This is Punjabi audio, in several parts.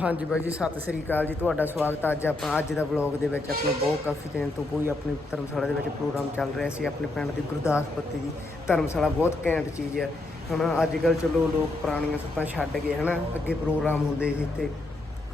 ਹਾਂਜੀ ਬਾਈ ਜੀ, ਸਤਿ ਸ੍ਰੀ ਅਕਾਲ ਜੀ, ਤੁਹਾਡਾ ਸਵਾਗਤ ਹੈ ਅੱਜ ਆਪਾਂ ਅੱਜ ਦਾ ਵਲੌਗ ਦੇ ਵਿੱਚ। ਆਪਣੇ ਬਹੁਤ ਕਾਫੀ ਦਿਨ ਤੋਂ ਕੋਈ ਆਪਣੀ ਧਰਮਸ਼ਾਲਾ ਦੇ ਵਿੱਚ ਪ੍ਰੋਗਰਾਮ ਚੱਲ ਰਿਹਾ ਸੀ, ਆਪਣੇ ਪਿੰਡ ਦੀ ਗੁਰਦਾਸਪਤੀ ਦੀ ਧਰਮਸ਼ਾਲਾ ਬਹੁਤ ਘੈਂਟ ਚੀਜ਼ ਹੈ। ਹਨਾ ਅੱਜ ਕੱਲ ਚਲੋ ਲੋਕ ਪੁਰਾਣੀਆਂ ਸੱਤਾਂ ਛੱਡ ਗਏ, ਹਨਾ, ਅੱਗੇ ਪ੍ਰੋਗਰਾਮ ਹੁੰਦੇ ਸੀ ਇੱਥੇ।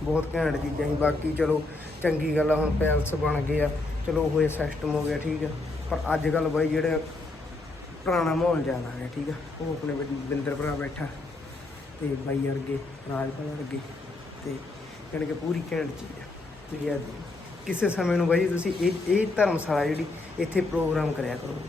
ਬਹੁਤ ਘੈਂਟ ਚੀਜ਼ਾਂ ਸੀ, ਬਾਕੀ ਚਲੋ ਚੰਗੀ ਗੱਲ ਆ, ਹੁਣ ਪੈਲਸ ਬਣ ਗਏ ਆ। ਚਲੋ ਉਹ ਸਿਸਟਮ ਹੋ ਗਿਆ, ਠੀਕ ਆ। ਪਰ ਅੱਜ ਕੱਲ ਬਾਈ ਜਿਹੜੇ ਪੁਰਾਣਾ ਮਾਹੌਲ ਜ਼ਿਆਦਾ ਆ ਠੀਕ ਆ। ਉਹ ਆਪਣੇ ਬਿੰਦਰ ਭਰਾ ਬੈਠਾ ਤੇ ਬਾਈ ਵਰਗੇ, ਰਾਜਪਾਲ ਵਰਗੇ। ਤੇ ਜਾਣੀ ਕਿ ਪੂਰੀ ਘੈਂਟ ਚੀਜ਼ ਆ, ਤੁਸੀਂ ਆ ਕਿਸੇ ਸਮੇਂ ਨੂੰ ਬਾਈ ਤੁਸੀਂ ਇਹ ਇਹ ਧਰਮਸ਼ਾਲਾ ਜਿਹੜੀ ਇੱਥੇ ਪ੍ਰੋਗਰਾਮ ਕਰਿਆ ਕਰੋਗੇ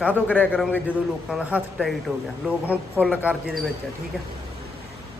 ਕਾਹਦੋਂ ਕਰਿਆ ਕਰੋਗੇ? ਜਦੋਂ ਲੋਕਾਂ ਦਾ ਹੱਥ ਟਾਈਟ ਹੋ ਗਿਆ। ਲੋਕ ਹੁਣ ਫੁੱਲ ਕਰਜ਼ੇ ਦੇ ਵਿੱਚ ਆ, ਠੀਕ ਆ।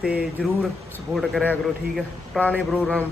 ਤੇ ਜਰੂਰ ਸਪੋਰਟ ਕਰਿਆ ਕਰੋ, ਠੀਕ ਆ। ਪੁਰਾਣੇ ਪ੍ਰੋਗਰਾਮ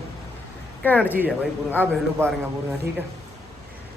ਘੈਂਟ ਚੀਜ਼ ਆ ਬਾਈ ਪੂਰਾ। ਆ ਵੇਖ ਲਓ ਬਾਰੀਆਂ ਬੂਰੀਆਂ, ਠੀਕ ਆ।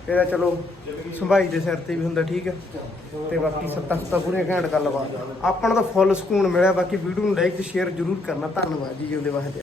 ਇਹਦਾ ਚਲੋ ਸੰਭਾਈ ਦੇ ਸਿਰ ਤੇ ਵੀ ਹੁੰਦਾ, ਠੀਕ ਆ। ਤੇ ਬਾਕੀ ਸੱਤਾ ਸੱਤਾ ਪੂਰੀਆਂ ਘੈਂਟ ਗੱਲਬਾਤ। ਆਪਾਂ ਨੂੰ ਤਾਂ ਫੁੱਲ ਸਕੂਨ ਮਿਲਿਆ, ਬਾਕੀ ਵੀਡੀਓ ਨੂੰ ਲਾਈਕ ਤੇ ਸ਼ੇਅਰ ਜਰੂਰ ਕਰਨਾ। ਧੰਨਵਾਦ ਜੀ, ਜਿਉਂਦੇ ਵਾਸਤੇ।